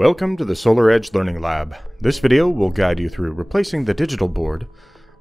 Welcome to the SolarEdge Learning Lab. This video will guide you through replacing the digital board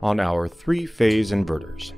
on our three-phase inverters.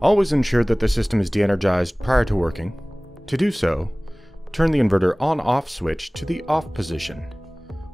Always ensure that the system is de-energized prior to working. To do so, turn the inverter on-off switch to the off position.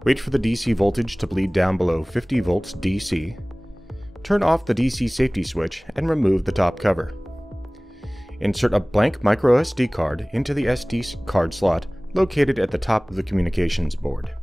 Wait for the DC voltage to bleed down below 50 volts DC. Turn off the DC safety switch and remove the top cover. Insert a blank microSD card into the SD card slot located at the top of the communications board.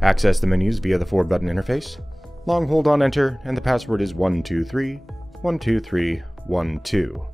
Access the menus via the 4-button interface. Long hold on enter, and the password is 123 12312.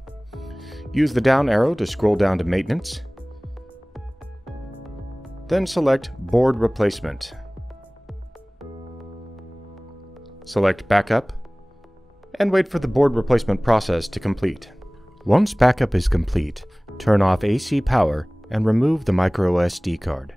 Use the down arrow to scroll down to Maintenance. Then select Board Replacement. Select Backup, and wait for the board replacement process to complete. Once backup is complete, turn off AC power and remove the micro SD card.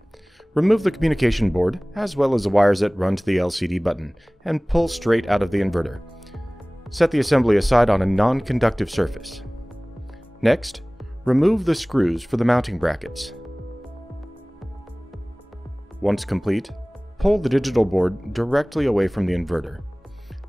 Remove the communication board, as well as the wires that run to the LCD button, and pull straight out of the inverter. Set the assembly aside on a non-conductive surface. Next, remove the screws for the mounting brackets. Once complete, pull the digital board directly away from the inverter.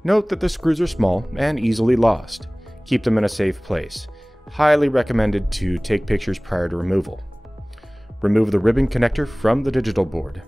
Note that the screws are small and easily lost. Keep them in a safe place. Highly recommended to take pictures prior to removal. Remove the ribbon connector from the digital board.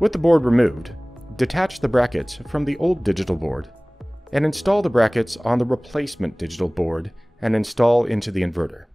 With the board removed, detach the brackets from the old digital board and install the brackets on the replacement digital board and install into the inverter.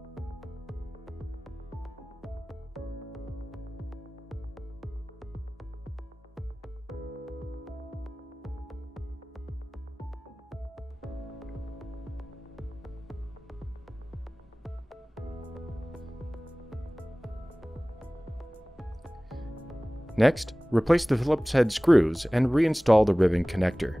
Next, replace the Phillips head screws and reinstall the ribbon connector.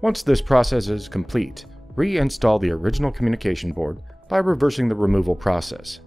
Once this process is complete, reinstall the original communication board by reversing the removal process.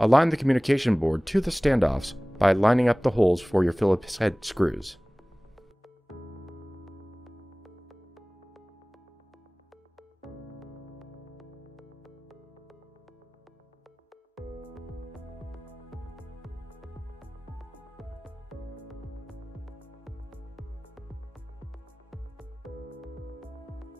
Align the communication board to the standoffs by lining up the holes for your Phillips head screws.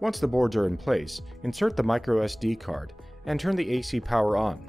Once the boards are in place, insert the microSD card and turn the AC power on.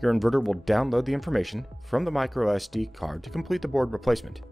Your inverter will download the information from the microSD card to complete the board replacement.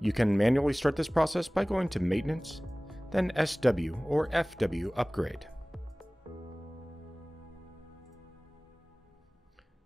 You can manually start this process by going to Maintenance, then SW or FW Upgrade.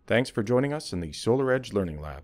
Thanks for joining us in the SolarEdge Learning Lab.